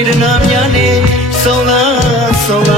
ဝေဒနာများနဲ့ဆုံးသာဆုံးသာ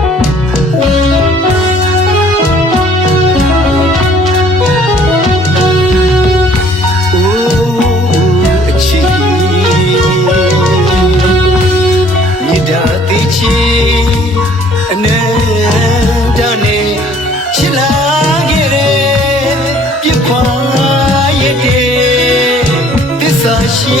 သစ္စာရှိ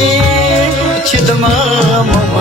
အချစ်သမားမောင်မ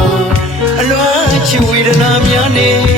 အလွမ်းချစ်ဝေဒနာများနဲ့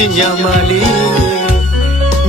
ချင်းညာမလေး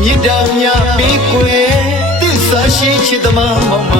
မြစ်တာမြပေးကွယ်သစ္စာရှိချစ်သမားမောင်မ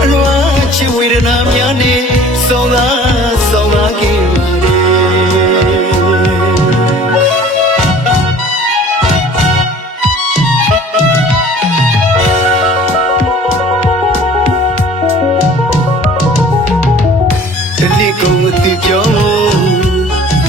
အလွမ်းချစ်ဝေဒနာများနဲ့ဆောင်လာဆောင်လာခဲ့ပါလေဒီနေ့ကုန်အတိပြော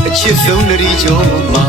အချစ်ဆုံးနရီကျော်မှာဇီယိုလေးတွေဝဲလို့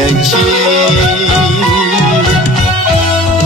ပြန်ချီ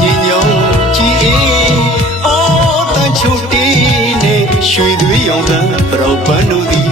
ညင်ညောင်းကြည်အေးအော်တန်ချိုတီးနဲ့ရွှေသွေးရောင်တန်ပရောပန်းတို့သည်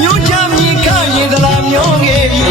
မြို့ချမြေခရင်သလားမျောခဲ့ပြီ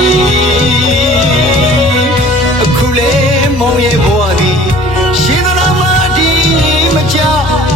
အခုလေမောင်ရဲ့ဘဝသည်ရှင်သလားမဒီမကြ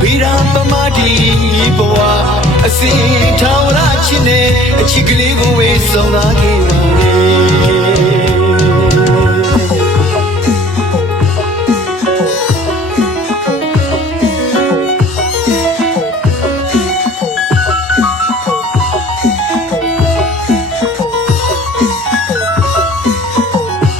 ဗီရာပမဒီဘဝအစင်ထောင်ရချင်းနဲ့အချစ်ကလေးကိုဝေဆောင်လာခဲ့ပါ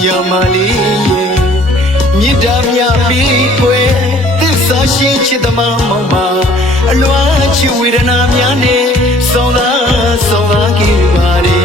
အချင်းညာမလေးရဲ့မြစ်တာမြပြီးကွယ်သစ္စာရှိချစ်သမားမောင်မအလွမ်းချစ်ဝေဒနာများနဲ့ဆောင်လာဆောင်လာခဲ့ပါလေ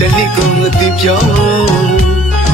တနည်းကုန်အတိပြောင်း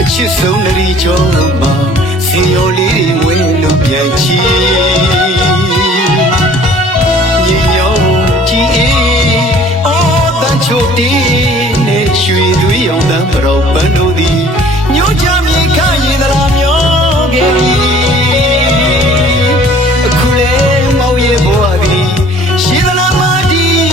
အချစ်ဆုံးနရီကျော်မှာ စီယောလေးတွေဝဲလို့ပြန်ချီ